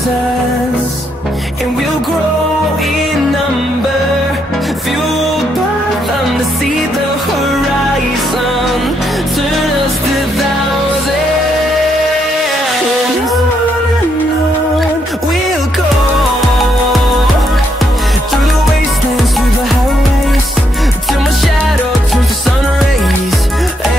side.